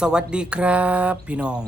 สวัสดีครับพี่น้อง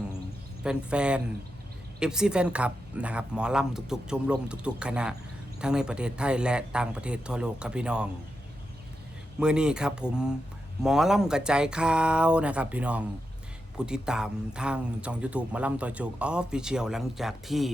แฟนๆเอฟซีแฟนคลับนะครับหมอลำทุกๆ ชมรมทุกๆ คณะทั้งในประเทศไทยและต่างประเทศทั่วโลกครับพี่น้องเมื่อนี้ครับผมหมอลำกระจายข่าวนะครับพี่น้องผู้ที่ตามทางช่อง YouTube หมอลำต่อโจกออฟฟิเชียลหลังจากที่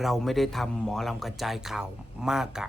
เราไม่ได้ทำหมอลำกระจายข่าวมากอะ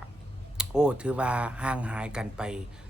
โอ้ถือว่าห่างหายกันไป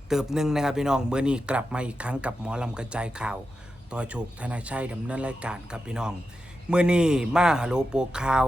เติบหนึ่งนะครับพี่น้องเมื่อนี้กลับมาอีกครั้งกับหมอลำกระจายข่าว ต่อโชคธนาชัยดำเนินรายการครับพี่น้องเมื่อนี้มาฮัลโหลโปรข่าว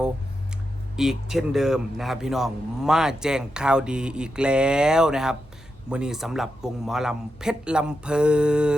อีกเช่นเดิมนะครับ พี่น้องมาแจ้งข่าวดีอีกแล้วนะครับเมื่อนี้สำหรับวงหมอลำเพชรลำเพลิ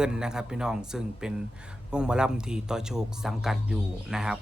นนะครับ พี่น้องซึ่งเป็นวงหมอลำที่ต่อโชคสังกัดอยู่นะครับ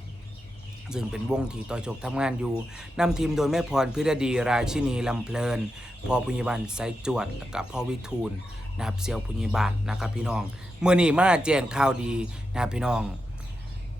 ซึ่งเป็นวงที่ต่อโชคทำงานอยู่นำทีมโดยแม่พรพิรดีราชินีลำเพลินพ่อพุญญบันไซจวดแล้วก็พ่อวิทูล นะครับเซียวพุญญบันนะครับพี่น้องเมื่อนี้มาแจ้งข่าวดีนะครับพี่น้อง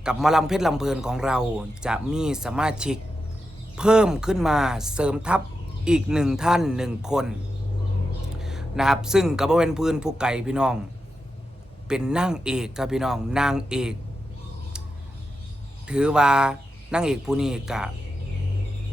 กับมาลำเพชรลำเพลินของเราจะมีสมาชิกเพิ่มขึ้นมาเสริมทัพอีกหนึ่งท่านหนึ่งคนนะครับซึ่งกับเป็นพื้นผู้ไก่พี่น้อง เป็นนางเอกครับพี่น้องนางเอก ถือว่านางเอกผู้นี้กะ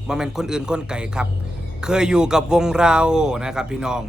บ่แม่นคนอื่นคนไก่ครับ เคยอยู่กับวงเรานะครับพี่น้อง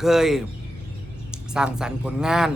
เคย สร้างสรรค์ผลงาน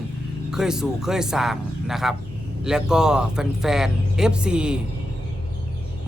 เคยสู่เคยสร้างนะครับ แล้วก็แฟนๆ FC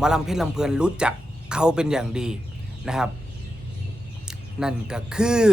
มาลำเพชรลำเพลินรู้จักเขาเป็นอย่างดีนะครับ นั่นก็คือ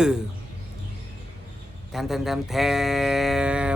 แทมแทมแทมแท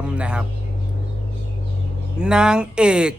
มนะครับ นางเอก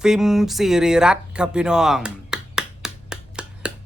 ฟิล์มสิริรัตน์ครับพี่น้อง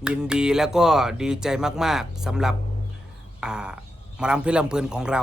ยินดีแล้วก็ดีใจมาก ๆสำหรับอ่า มอลำเพชรลำเพลินของเรา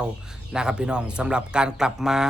นะครับพี่น้องสำหรับการกลับมา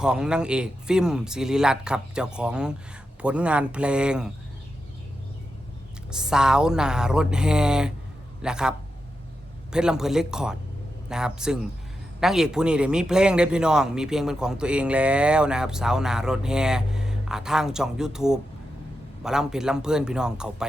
ของนางเอกฟิล์มสิริรัตน์ครับเจ้าของผลงานเพลง สาวหนารถแฮนะครับ เพชรลำเพลินเลคคอร์ดนะครับซึ่งนางเอกผู้นี้ได้มีเพลงได้พี่น้อง มีเพลงเป็นของตัวเองแล้วนะครับ สาวหนารถแฮอาทางช่อง YouTube บาลำเพชรลำเพลินพี่น้องเขาไป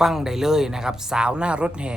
ฟังได้เลยนะครับ สาวหน้ารถแห่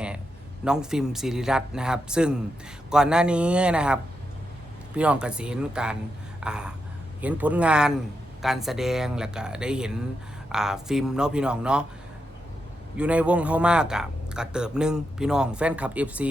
น้องฟิล์มศิริรัตน์นะครับ ซึ่งก่อนหน้านี้นะครับ พี่น้องก็สิเห็นการเห็นผลงานการแสดงแล้วก็ได้เห็นฟิล์มเนาะพี่น้องเนาะอยู่ในวงเฮามากอะกระเติบหนึ่งพี่น้องแฟนคลับ FC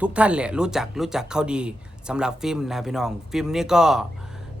ทุกท่านแหละรู้จักรู้จักเขาดีสำหรับฟิล์มนะพี่น้อง ฟิล์มนี่ก็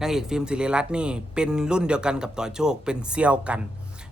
นางเอกฟิล์มศิริรัตน์นี่เป็นรุ่นเดียวกันกับต่อโชค เป็นเซี่ยวกัน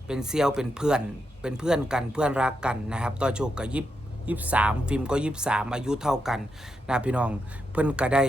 เป็นเซี่ยวเป็นเพื่อน เป็นเพื่อนกันเพื่อนรักกันนะครับ ต่อโชคกับยิบ ยิบสามฟิล์มก็ยิบสามอายุเท่ากันนะพี่น้องเพื่อนก็ได้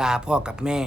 ลาพ่อกับแม่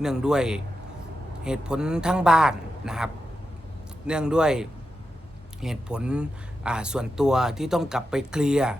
เนื่องด้วยเหตุผลทั้งบ้านนะครับ เนื่องด้วยเหตุผลอ่าส่วนตัวที่ต้องกลับไปเคลียร์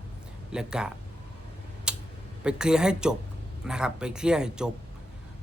แล้วก็ไปเคลียร์ให้จบนะครับ ไปเคลียร์ให้จบ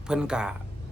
เพิ่นกะ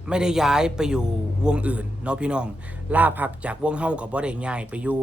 ไม่ได้ย้ายไปอยู่วงอื่นเนาะพี่น้องล่าพักจากวงเฮากับบ่ได้ย้ายไปอยู่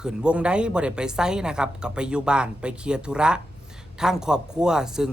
ขึ้นวงใดบ่ได้ไปไซนะครับกับไปอยู่บ้านไปเคลียร์ธุระทางครอบครัวซึ่ง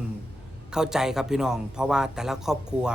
เข้าใจครับพี่น้อง เพราะว่าแต่ละครอบครัว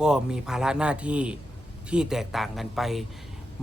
ก็มีภาระหน้าที่ที่แตกต่างกันไป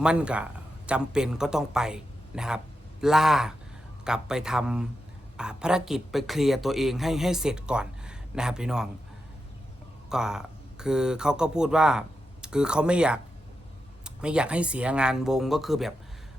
มันก็จำเป็นก็ต้องไปนะครับ ล่ากลับไปทำอ่าภารกิจไปเคลียร์ตัวเองให้ให้เสร็จก่อนนะครับพี่น้องก็คือเขาก็พูดว่า คือเขาไม่อยาก ไม่อยากให้เสียงานวงก็คือแบบ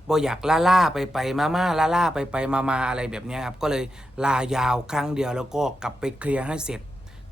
บ่อยากล่าล่าไปไปมามาล่าล่าไปไปมามาอะไรแบบนี้ครับ ก็เลยลายาวครั้งเดียวแล้วก็กลับไปเคลียร์ให้เสร็จ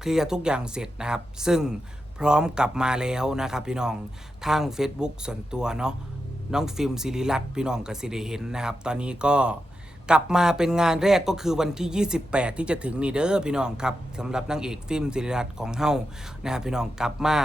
เคลียร์ทุกอย่างเสร็จนะครับ ซึ่งพร้อมกลับมาแล้วนะครับ พี่น้องทาง Facebook ส่วนตัวเนาะน้องฟิล์มศิริรัตน์พี่น้องกับสิริเห็นนะครับ ตอนนี้ก็กลับมาเป็นงานแรกก็คือวันที่ 28 ที่จะถึงนี่เด้อพี่น้องครับสำหรับนางเอกฟิล์มศิริรัตน์ของเฮานะครับพี่น้องกลับมา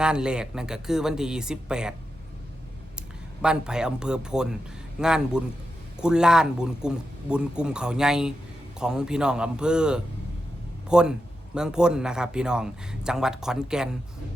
งานแรกนั่นก็คือวันที่28 บ้านไผ่อำเภอพล งานบุญคุณล้านบุญกลุ่มบุญกลุ่มเขาใหญ่ของพี่น้องอำเภอพลเมืองพลนนะครับพี่น้องจังหวัดขอนแก่น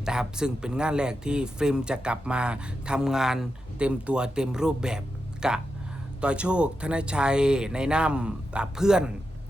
นะครับซึ่งเป็นงานแรกที่ฟิล์มจะกลับมาทำงานเต็มตัวเต็มรูปแบบกะต่อโชคธนชัยในนามเพื่อน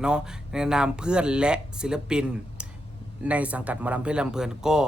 เนาะในนามเพื่อนและศิลปิน ในสังกัดมอลำเพชรลำเพลินก็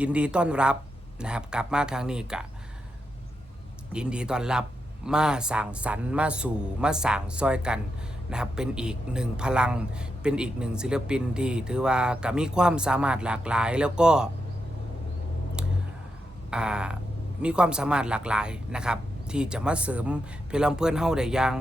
ยินดีต้อนรับนะครับ กลับมาครั้งนี้กะยินดีต้อนรับมาสั่งสรรค์มาสู่มาสั่งซอยกันนะครับ เป็นอีกหนึ่งพลัง เป็นอีกหนึ่งศิลปินที่ถือว่าก็มีความสามารถหลากหลายแล้วก็มีความสามารถหลากหลายนะครับ ที่จะมาเสริมเพลำเพื่อนเฮาได้ย่าง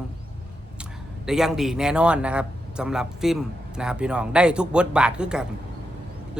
ได้ย่างดีแน่นอนนะครับสำหรับฟิล์มนะครับพี่น้องได้ทุกบทบาทคือกัน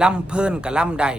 ล่ำเพิ่นกับล่ำได้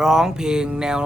ร้องเพลงแนว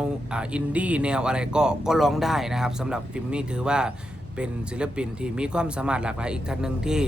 อินดี้แนวอะไรก็ก็ร้องได้นะครับสำหรับฟิล์มนี่ถือว่าเป็นศิลปินที่มีความสามารถหลากหลายอีกท่านหนึ่งที่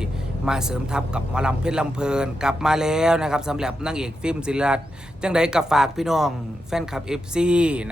มาเสริมทัพกับมอลำเพชรลำเพลินกลับมาแล้วนะครับสำหรับนางเอกฟิล์มศิลรัตจังใดกับฝากพี่น้องแฟนคลับ FC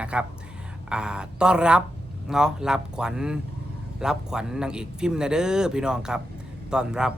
นะครับต้อนรับเนาะรับขวัญรับขวัญนางเอกฟิล์มนะเด้อพี่น้องครับต้อนรับ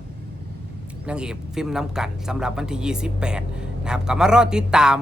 นางเอกฟิล์มน้ำกันสำหรับวันที่ 28 นะครับก็มารอติดตาม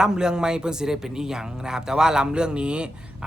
ล่ำเรื่องไม่เพิ่นสิได้เป็นอีหยังนะครับ แต่ว่าล่ำเรื่องนี้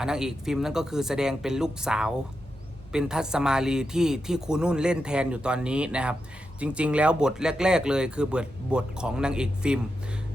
นางเอกฟิล์มนั่นก็คือแสดงเป็นลูกสาว เป็นทัศมาลีที่ที่ครูนุ่นเล่นแทนอยู่ตอนนี้นะครับ จริง ๆ แล้วบทแรก ๆ เลยคือบทบทของนางเอกฟิล์ม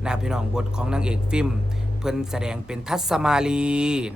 นะพี่น้องบทของนางเอกฟิล์มเพิ่นแสดงเป็นทัศมาลี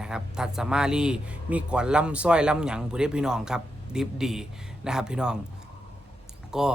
นะครับทัศมาลีมีก่อนล่ำสร้อยล่ำหยังผู้เด้พี่น้องครับดิบดีนะครับพี่น้องก็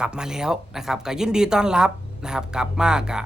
กลับมาแล้วนะครับก็ยินดีต้อนรับนะครับ กลับมากอะ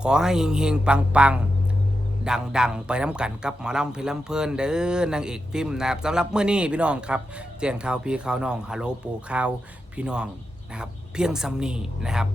ขอให้เฮงๆ ปังๆ ดังๆ ไปน้ำกันกับหมอลำเพลินเพลินเด้อนางเอกฟิล์มนะครับสำหรับเมื่อนี้พี่น้องครับ แจ้งข่าวพี่ข่าวน้องฮัลโหลปูข่าวพี่น้องนะครับเพียงซัมนีนะครับ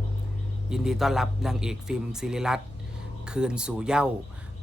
ยินดีต้อนรับนางเอกฟิล์มศิริรัตน์คืนสู่เย้า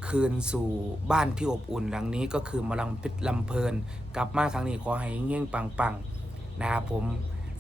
คืนสู่บ้านที่อบอุ่นหลังนี้ก็คือหมอลำเพชรลำเพลิน กลับมาครั้งนี้ขอให้เงี้ยงปังๆนะครับผม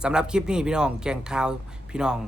สำหรับคลิปนี้พี่น้องแจ้งข่าวพี่น้อง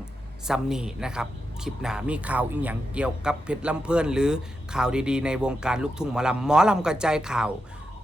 ซัมนี่นะครับ คลิปหนามีข่าวอีกอย่างเกี่ยวกับเพชรลำเพลินหรือข่าวดีๆ ในวงการลูกทุ่งหมอลำหมอลำกระจายข่าว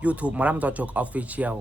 YouTube หมอลำต่อโชคออฟฟิเชียล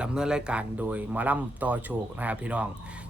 ดำเนินรายการโดยหมอลำต่อโชคนะครับพี่น้อง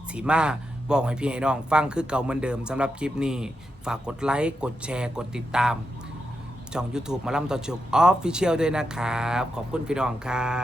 สีมาบอกให้พี่ให้น้อง ฟังคือเก่าเหมือนเดิมสำหรับคลิปนี้ ฝากกดไลค์กดแชร์กดติดตามช่อง YouTube มาล่ำต่อโชคออฟฟิเชียลด้วยนะครับ ขอบคุณพี่น้องครั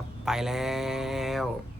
บ ไปแล้ว